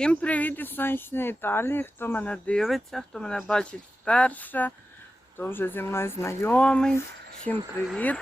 Всім привіт із сонячної Італії, хто мене дивиться, хто мене бачить вперше, хто вже зі мною знайомий. Всім привіт.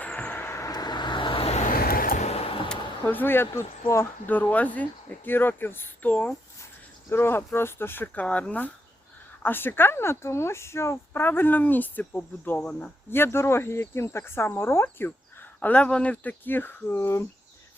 Хожу я тут по дорозі, якій років 100. Дорога просто шикарна. А шикарна, тому що в правильному місці побудована. Є дороги, яким так само років, але вони в таких е,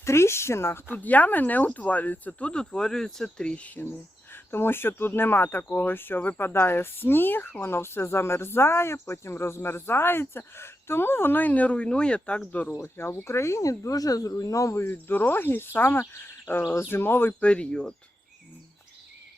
тріщинах, тут ями не утворюються, тут утворюються тріщини. Тому що тут нема такого, що випадає сніг, воно все замерзає, потім розмерзається. Тому воно і не руйнує так дороги. А в Україні дуже зруйновують дороги саме е, зимовий період.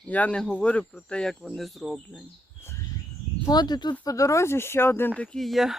Я не говорю про те, як вони зроблені. От і тут по дорозі ще один такий є.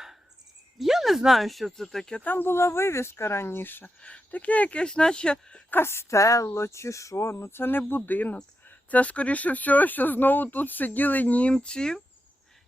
Я не знаю, що це таке. Там була вивіска раніше. Таке якесь, наче кастелло чи що. Ну це не будинок. Це, скоріше всього, що знову тут сиділи німці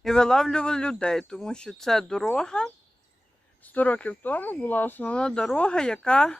і вилавлювали людей, тому що ця дорога 100 років тому була основна дорога, яка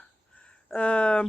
е,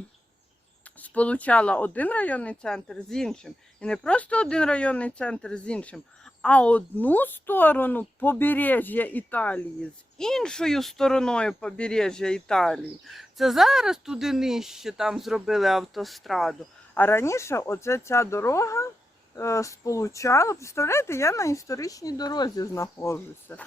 сполучала один районний центр з іншим. І не просто один районний центр з іншим, а одну сторону побережжя Італії з іншою стороною побережжя Італії. Це зараз туди нижче там зробили автостраду. А раніше оце ця дорога е, сполучала. Представляєте, я на історичній дорозі знаходжуся.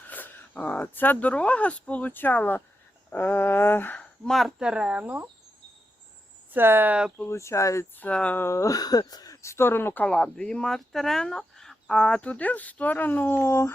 А, Ця дорога сполучала е, Мартерено. Це, виходить, в сторону Калабрії Мартерено, а туди в сторону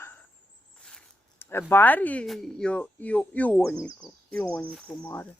Барі і, і, Іоніку. Іоніку Мари.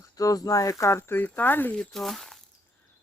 Хто знає карту Італії, то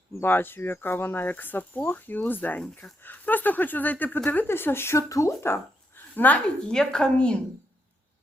бачив, яка вона як сапог і узенька. Просто хочу зайти подивитися, що тут навіть є камін.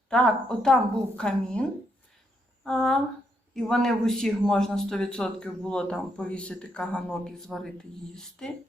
Так, отам був камін. А, і вони в усіх можна 100% було там повісити каганок і зварити їсти.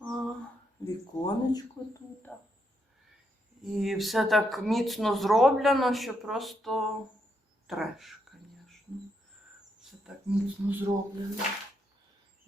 А, віконечко тут. І все так міцно зроблено, що просто треш, звісно. Все так міцно зроблено.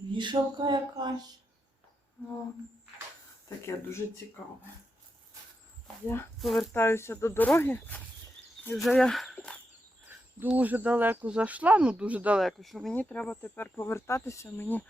Вішалка якась. Таке дуже цікаве. Я повертаюся до дороги і вже я дуже далеко зайшла, ну дуже далеко, що мені треба тепер повертатися, мені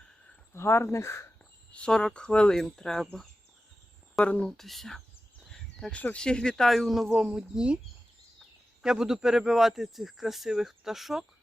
гарних 40 хвилин треба повернутися. Так що всіх вітаю у новому дні. Я буду перебивати цих красивих пташок.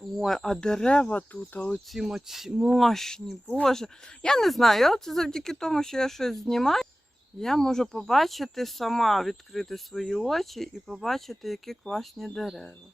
Ой, а дерева тут, а оці мощні, Боже. Я не знаю, це завдяки тому, що я щось знімаю, я можу побачити сама, відкрити свої очі і побачити, які класні дерева.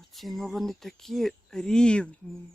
Оці, ну вони такі рівні.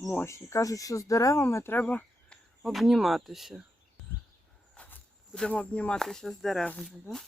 Мощні. Кажуть, що з деревами треба обніматися. Будемо обніматися з деревами, так? Да?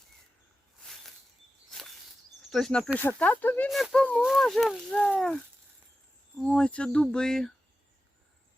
Хтось напише, та тобі не поможе вже. Ой, це дуби.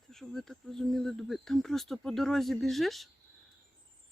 Це щоб ви так розуміли, дуби. Там просто по дорозі біжиш,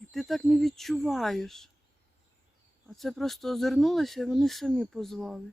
і ти так не відчуваєш. А це просто озирнулося і вони самі позвали.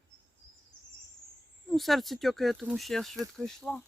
Ну, серце тьокає, тому що я швидко йшла.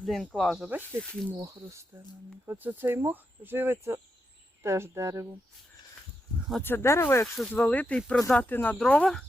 Блін, клас, а бачите, який мох росте на них. Оце цей мох живиться теж деревом. Оце дерево, якщо звалити і продати на дрова.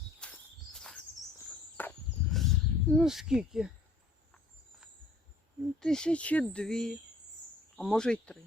Ну скільки? Ну, Тисячі дві, а може й три.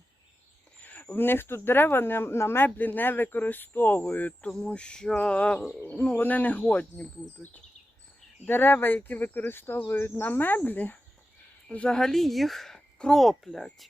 В них тут дерева на меблі не використовують, тому що ну, вони не годні будуть. Дерева, які використовують на меблі, взагалі їх кроплять.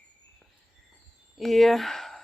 І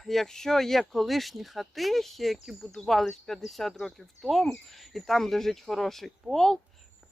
якщо є колишні хати, які будувались 50 років тому, і там лежить хороший пол,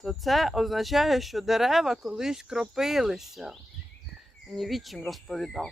то це означає, що дерева колись кропилися. Мені відчим розповідав.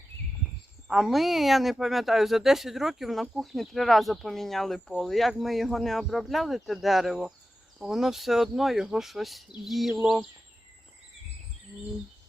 А ми, я не пам'ятаю, за 10 років на кухні три рази поміняли поле. Як ми його не обробляли, те дерево, воно все одно його щось їло.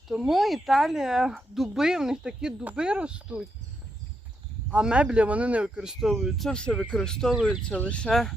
Тому Італія, дуби, в них такі дуби ростуть, а меблі вони не використовують. Це все використовується лише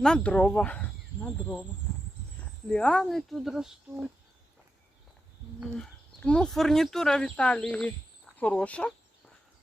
на дрова. На дрова. ліани тут ростуть. Тому фурнітура в Італії хороша,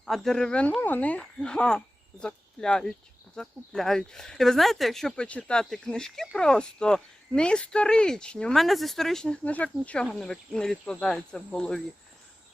а деревину вони га, закупляють. закупляють. І ви знаєте, якщо почитати книжки просто не історичні. У мене з історичних книжок нічого не, відкладається в голові.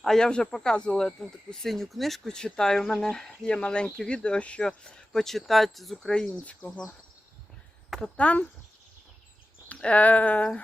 А я вже показувала я там таку синю книжку, читаю. У мене є маленьке відео, що почитати з українського. То там е,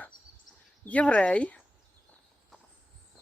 єврей,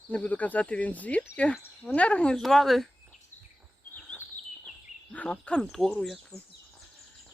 не буду казати він звідки, вони організували а, контору, я кажу.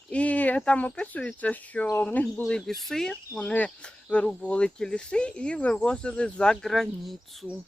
І там описується, що в них були ліси, вони вирубували ті ліси і вивозили за границю.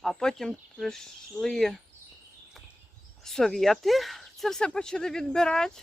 А потім прийшли совєти, це все почали відбирати,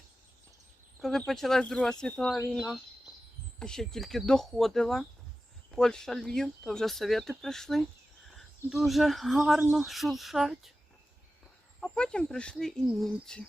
коли почалась Друга світова війна. І ще тільки доходила Польща, Львів, то вже совєти прийшли дуже гарно шуршать. А потім прийшли і німці.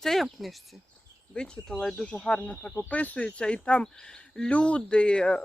Це я в книжці вичитала і дуже гарно так описується. І там люди е,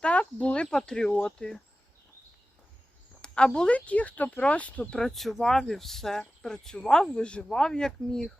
так були патріоти. А були ті, хто просто працював і все. Працював, виживав як міг.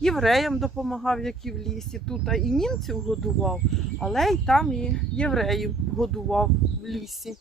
Євреям допомагав, як і в лісі. Тут і німців годував, але й там і євреїв годував в лісі.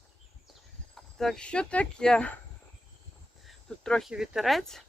Так що таке? Тут трохи вітерець.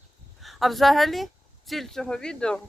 А взагалі, ціль цього відео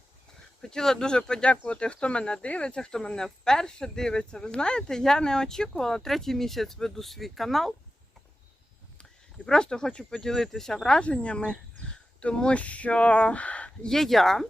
хотіла дуже подякувати, хто мене дивиться, хто мене вперше дивиться. Ви знаєте, я не очікувала, третій місяць веду свій канал. І просто хочу поділитися враженнями, тому що є я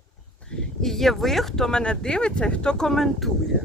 і є ви, хто мене дивиться і хто коментує.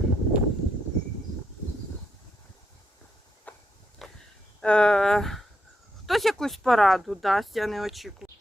Е, хтось якусь пораду дасть, я не очікую.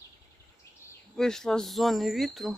Вийшла з зони вітру,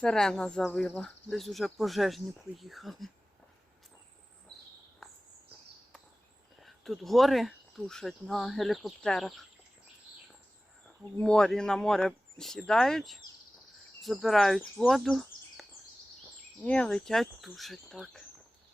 сирена завила, десь уже пожежні поїхали. Тут гори тушать на гелікоптерах. В морі на море сідають, забирають воду і летять тушать так.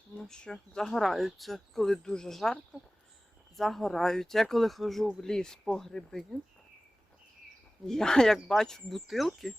Тому що загораються, коли дуже жарко, загораються. Я коли ходжу в ліс по гриби, я як бачу бутилки,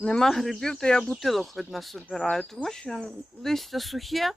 нема грибів, то я бутилок хоч насобираю, тому що листя сухе,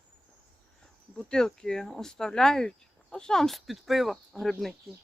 бутилки оставляють, а сам з-під пива грибники.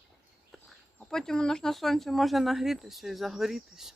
А потім воно ж на сонці може нагрітися і загорітися.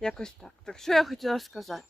Якось так. Так що я хотіла сказати?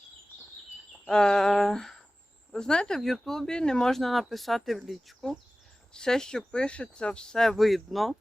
Е, ви знаєте, в Ютубі не можна написати в лічку. Все, що пишеться, все видно.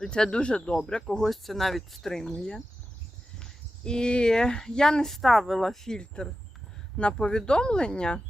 І це дуже добре, когось це навіть стримує. І я не ставила фільтр на повідомлення,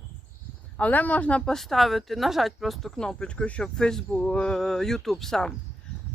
але можна поставити, нажати просто кнопочку, щоб Facebook, е, YouTube сам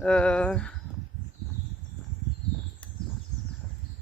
е,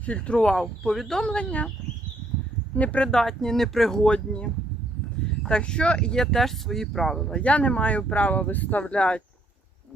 фільтрував повідомлення непридатні, непригодні. Так що є теж свої правила. Я не маю права виставляти,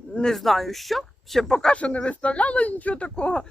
не знаю що. Ще поки що не виставляла нічого такого.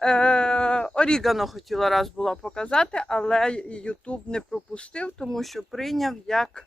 Е, Орігано хотіла раз була показати, але Ютуб не пропустив, тому що прийняв як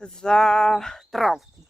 за травку.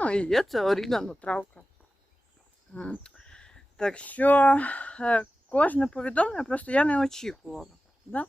Ну і є це орігано травка. Так що е, кожне повідомлення просто я не очікувала. Да?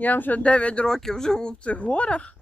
Я вже 9 років живу в цих горах,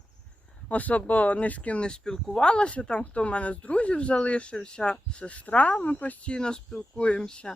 особо ні з ким не спілкувалася. Там хто в мене з друзів залишився, сестра, ми постійно спілкуємося.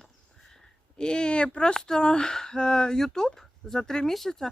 І просто е, Ютуб за три місяці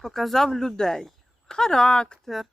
показав людей. Характер,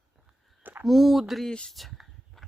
мудрість.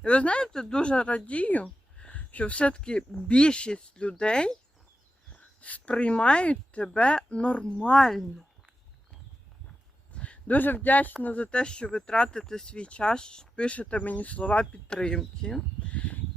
І ви знаєте, дуже радію, що все-таки більшість людей сприймають тебе нормально. Дуже вдячна за те, що ви тратите свій час, пишете мені слова підтримки.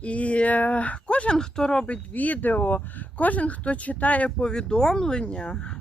І е, кожен, хто робить відео, кожен, хто читає повідомлення,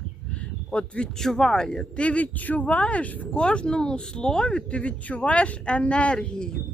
от відчуває. Ти відчуваєш в кожному слові, ти відчуваєш енергію.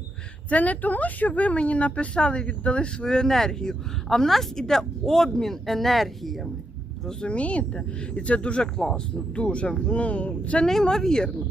Це не тому, що ви мені написали, віддали свою енергію, а в нас іде обмін енергіями. Розумієте? І це дуже класно, дуже. Ну, це неймовірно.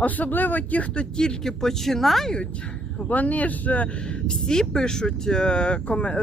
Особливо ті, хто тільки починають, вони ж е, всі пишуть, е,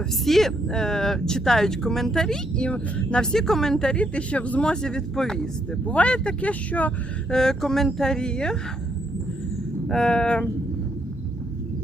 всі е, читають коментарі, і на всі коментарі ти ще в змозі відповісти. Буває таке, що коментарі.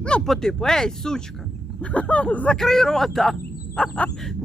Ну, по типу, ей, сучка, закрий рота.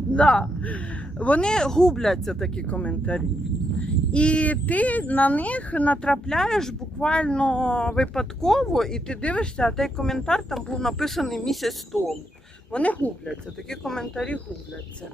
Вони губляться такі коментарі. І ти на них натрапляєш буквально випадково, і ти дивишся, а той коментар там був написаний місяць тому. Вони губляться, такі коментарі губляться.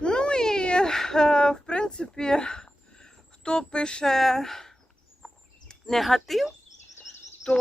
Ну і, е, в принципі, хто пише негатив, то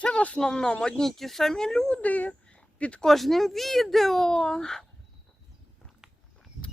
це в основному одні ті самі люди під кожним відео.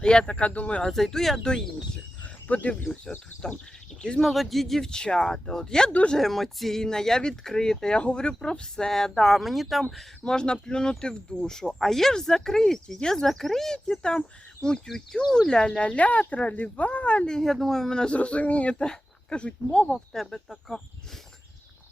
Я така думаю, а зайду я до інших, подивлюся, от там якісь молоді дівчата. От я дуже емоційна, я відкрита, я говорю про все. Да, мені там можна плюнути в душу. А є ж закриті, є закриті там мутютю, ля-ля-ля, тралівалі. Я думаю, ви мене зрозумієте. Кажуть, мова в тебе така.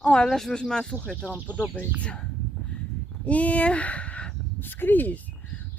О, але ж ви ж мене слухаєте, вам подобається. І скрізь,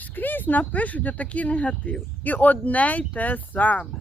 скрізь напишуть отакий негатив. І одне й те саме.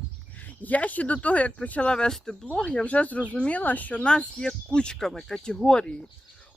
Я ще до того, як почала вести блог, я вже зрозуміла, що нас є кучками категорії.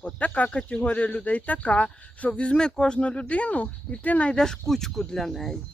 От така категорія людей, така, що візьми кожну людину і ти знайдеш кучку для неї.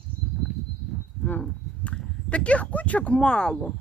Таких кучок мало.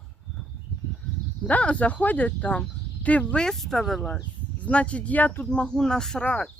Да, заходять там, ти виставилась, значить я тут можу насрати.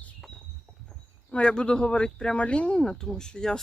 Ну, я буду говорити прямо лінійно, тому що я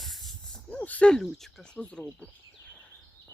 ну, селючка, що зробиш.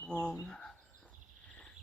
О.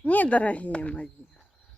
Ні, дорогі мої,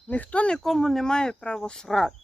ніхто нікому не має права срати.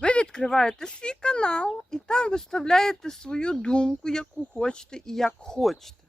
Ви відкриваєте свій канал і там виставляєте свою думку, яку хочете і як хочете.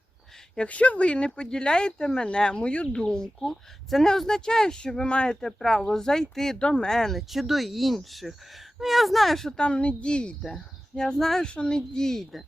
Якщо ви не поділяєте мене, мою думку, це не означає, що ви маєте право зайти до мене чи до інших. Ну, я знаю, що там не дійде. Я знаю, що не дійде.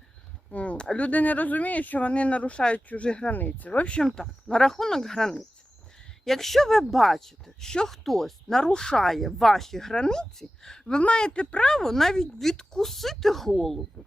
Люди не розуміють, що вони нарушають чужі границі. В общем так, на рахунок границь. Якщо ви бачите, що хтось нарушає ваші границі, ви маєте право навіть відкусити голову.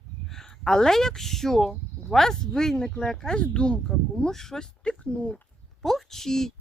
Але якщо у вас виникла якась думка, комусь щось тикнуть, повчіть,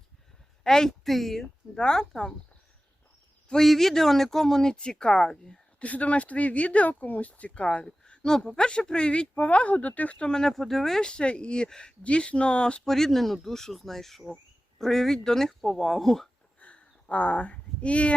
ей ти, да, там, твої відео нікому не цікаві. Ти що думаєш, твої відео комусь цікаві? Ну, по-перше, проявіть повагу до тих, хто мене подивився і дійсно споріднену душу знайшов. Проявіть до них повагу. А, і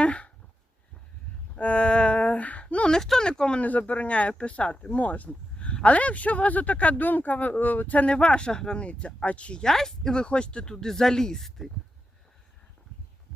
е, ну, ніхто нікому не забороняє писати, можна. Але якщо у вас така думка, е, це не ваша границя, а чиясь, і ви хочете туди залізти,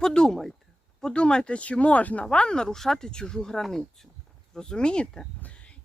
подумайте. Подумайте, чи можна вам нарушати чужу границю. Розумієте?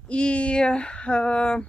І е,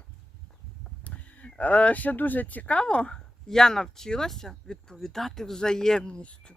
е, ще дуже цікаво, я навчилася відповідати взаємністю.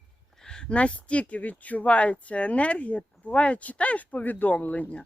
Настільки відчувається енергія, буває, читаєш повідомлення,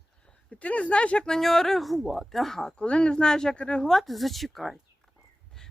і ти не знаєш, як на нього реагувати. Ага, коли не знаєш, як реагувати, зачекай.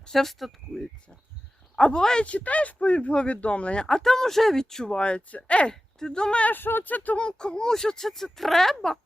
Все встаткується. А буває, читаєш повідомлення, а там уже відчувається. Е, ти думаєш, що це тому комусь оце це треба?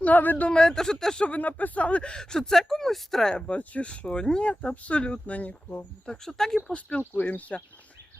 Ну, а ви думаєте, що те, що ви написали, що це комусь треба, чи що? Ні, абсолютно нікому. Так що так і поспілкуємося.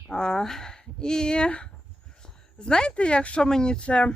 А, і знаєте, якщо мені це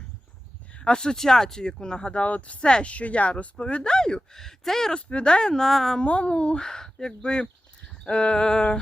асоціацію, яку нагадала, от все, що я розповідаю, це я розповідаю на моєму, якби, е,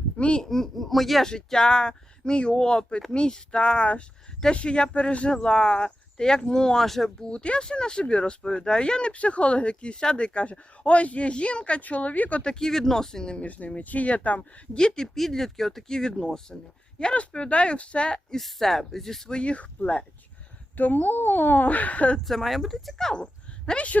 мій, моє життя, мій опит, мій стаж, те, що я пережила, те, як може бути. Я все на собі розповідаю. Я не психолог, який сяде і каже, ось є жінка, чоловік, отакі відносини між ними. Чи є там діти, підлітки, отакі відносини. Я розповідаю все із себе, зі своїх плеч. Тому це має бути цікаво. Навіщо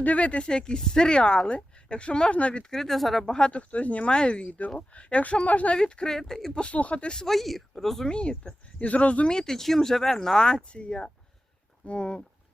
дивитися якісь серіали, якщо можна відкрити зараз багато хто знімає відео, якщо можна відкрити і послухати своїх, розумієте? І зрозуміти, чим живе нація,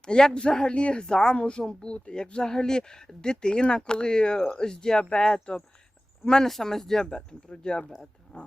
як взагалі замужем бути, як взагалі дитина, коли е, з діабетом. в мене саме з діабетом, про діабет. А.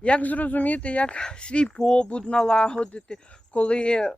Як зрозуміти, як свій побут налагодити, коли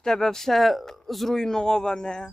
в тебе все зруйноване.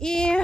І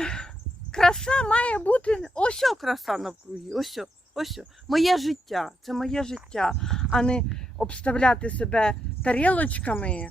краса має бути ось о краса навкруги, ось о, ось о. Моє життя, це моє життя, а не обставляти себе тарілочками,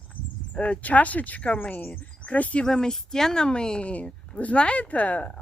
чашечками, красивими стінами. Ви знаєте, е,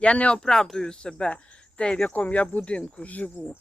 я не оправдую себе те, в якому я будинку живу.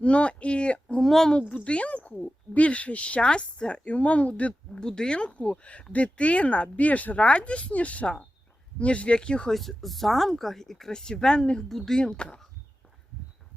Ну і в моєму будинку більше щастя, і в моєму будинку дитина більш радісніша, ніж в якихось замках і красивенних будинках.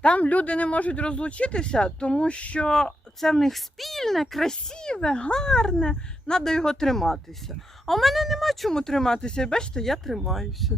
Там люди не можуть розлучитися, тому що це в них спільне, красиве, гарне, треба його триматися. А у мене нема чому триматися. І бачите, я тримаюся.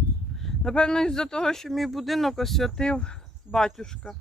Напевно, із-за того, що мій будинок освятив батюшка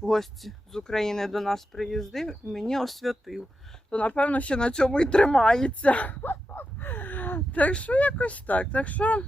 в гості з України до нас приїздив і мені освятив. То напевно ще на цьому і тримається. Так що якось так. Так що.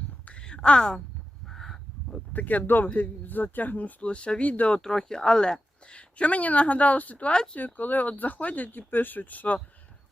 А, таке довге затягнулося відео трохи, але що мені нагадало ситуацію, коли от заходять і пишуть, що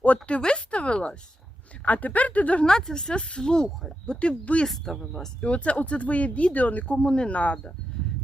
от ти виставилась, а тепер ти должна це все слухати, бо ти виставилась. І оце, оце твоє відео нікому не треба.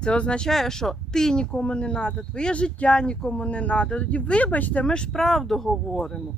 Це означає, що ти нікому не треба, твоє життя нікому не треба. Тоді вибачте, ми ж правду говоримо.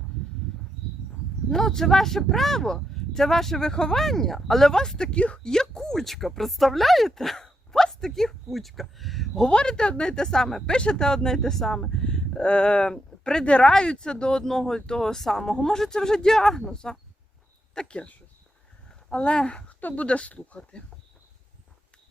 Ну, це ваше право, це ваше виховання, але у вас таких є кучка, представляєте? У вас таких кучка. Говорите одне й те саме, пишете одне й те саме, е, придираються до одного і того самого. Може, це вже діагноз, а? Таке щось. Але хто буде слухати?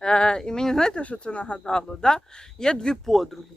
Е, і мені знаєте, що це нагадало? Да? Є дві подруги.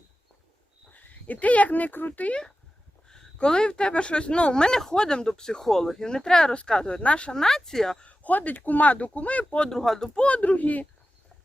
І ти як не крути, коли в тебе щось. Ну, ми не ходимо до психологів, не треба розказувати. Наша нація ходить кума до куми, подруга до подруги.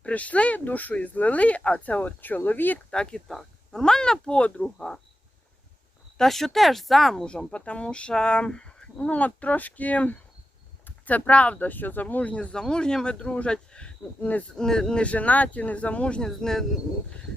Прийшли, душу і злили, а це от чоловік, так і так. Нормальна подруга. Та що теж замужем, тому що ну, от трошки це правда, що замужні з замужніми дружать, не, не, не женаті, не замужні, не,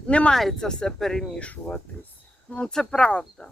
не має це все перемішуватись. Ну, це правда.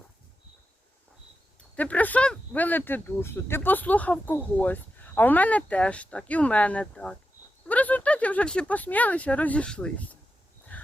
Ти прийшов вилити душу, ти послухав когось, а у мене теж так, і в мене так. В результаті вже всі посміялися, розійшлися.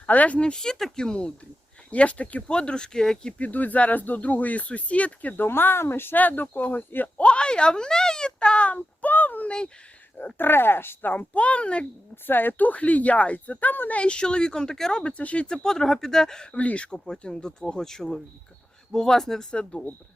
Але ж не всі такі мудрі. Є ж такі подружки, які підуть зараз до другої сусідки, до мами, ще до когось. І ой, а в неї там повний е, треш, там повне це, тухлі яйця. Там у неї з чоловіком таке робиться, що й ця подруга піде в ліжко потім до твого чоловіка, бо у вас не все добре.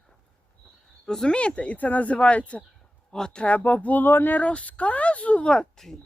Розумієте? І це називається А треба було не розказувати.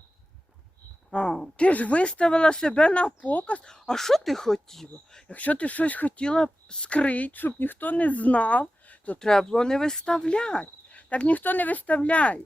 А, ти ж виставила себе на показ. А що ти хотіла? Якщо ти щось хотіла скрити, щоб ніхто не знав, то треба було не виставляти. Так ніхто не виставляє.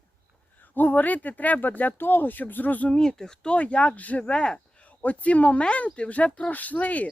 Говорити треба для того, щоб зрозуміти, хто як живе. Оці моменти вже пройшли.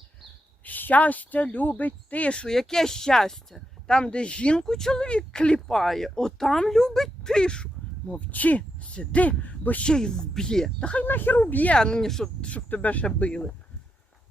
Щастя любить тишу. Яке щастя? Там, де жінку чоловік кліпає, отам любить тишу. Мовчи, сиди, бо ще й вб'є. Та хай нахер уб'є, а не щоб, щоб тебе ще били.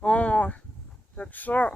О, так що,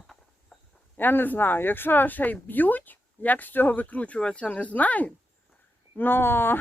я не знаю, якщо ще й б'ють, як з цього викручуватися, не знаю. Но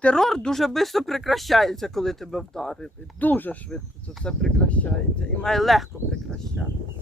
терор дуже швидко прекращається, коли тебе вдарили. Дуже швидко це все прекращається і має легко прекращатися.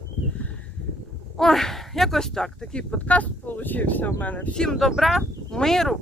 Ой, якось так. Такий подкаст получився в мене. Всім добра, миру.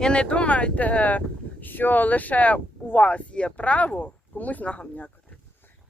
І не думайте, що лише у вас є право комусь нагамнякати.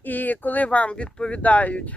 І коли вам відповідають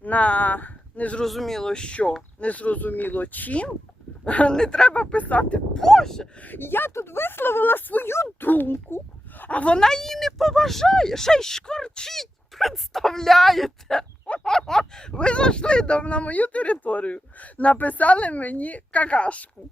на незрозуміло що, незрозуміло чим, не треба писати, Боже, я тут висловила свою думку, а вона її не поважає, ще й шкварчить, представляєте? Ви зайшли на мою територію, написали мені какашку.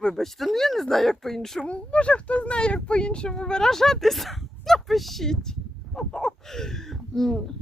Вибачте, ну я не знаю, як по-іншому. Може, хто знає, як по-іншому виражатися, напишіть.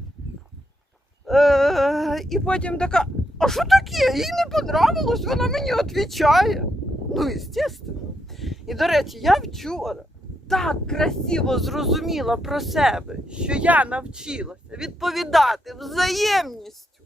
Е, І потім така, а що таке? Їй не понравилось, вона мені відповідає. Ну, звісно. І до речі, я вчора так красиво зрозуміла про себе, що я навчилася відповідати взаємністю.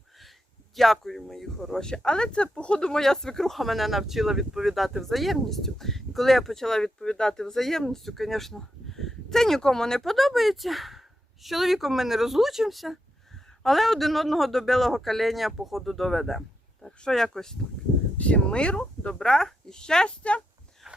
Дякую, мої хороші. Але це, походу, моя свекруха мене навчила відповідати взаємністю. І коли я почала відповідати взаємністю, звісно, це нікому не подобається. З чоловіком ми не розлучимося, але один одного до білого коленя, походу, доведемо. Так що якось так. Всім миру, добра і щастя.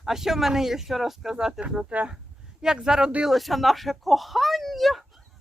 А що в мене є що розказати про те, як зародилося наше кохання,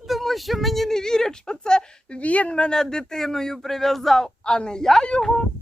тому що мені не вірять, що це він мене дитиною прив'язав, а не я його.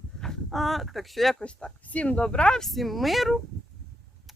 А, так що якось так. Всім добра, всім миру.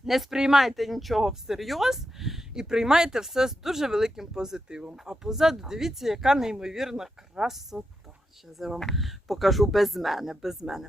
Не сприймайте нічого всерйоз і приймайте все з дуже великим позитивом. А позаду дивіться, яка неймовірна красота. Зараз я вам покажу без мене, без мене.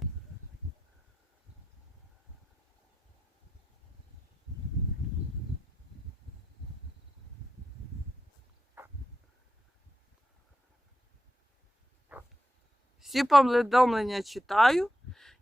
Всі повідомлення читаю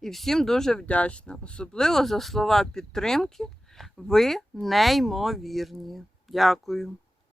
і всім дуже вдячна. Особливо за слова підтримки. Ви неймовірні. Дякую.